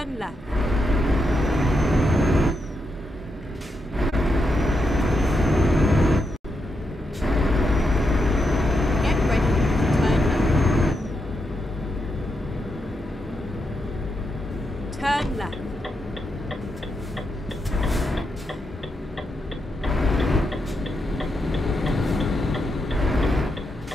tên là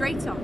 Straight on.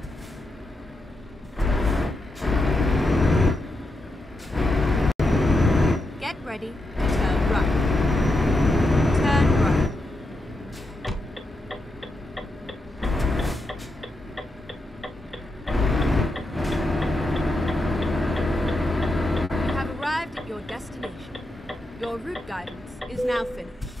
Your route guidance is now finished.